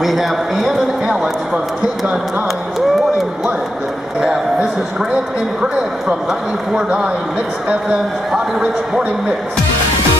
We have Ann and Alex from KGUN 9's Morning Blend. We have Mrs. Grant and Greg from 94.9 Mix FM's Bobby Rich Morning Mix.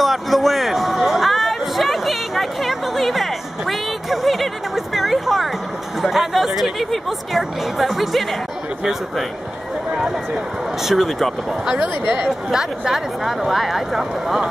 Feel after the win? I'm shaking. I can't believe it. We competed and it was very hard. And those TV people scared me, but we did it. Here's the thing. She really dropped the ball. I really did. That that is not a lie. I dropped the ball.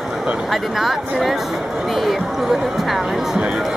I did not finish the hula hoop challenge.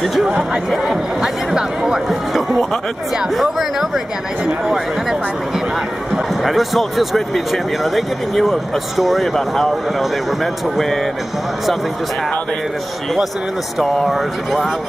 Did you? I did. I did about four. what? Yeah, over and over again. I did four, and then I finally gave up. First of all, it feels great to be a champion. Are they giving you a, a story about how you know they were meant to win and something just And happened and it wasn't in the stars? And wow,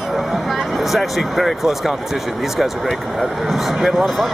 it's actually very close competition. These guys are great competitors. We had a lot of fun,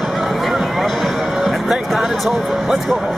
and thank God it's over. Let's go home.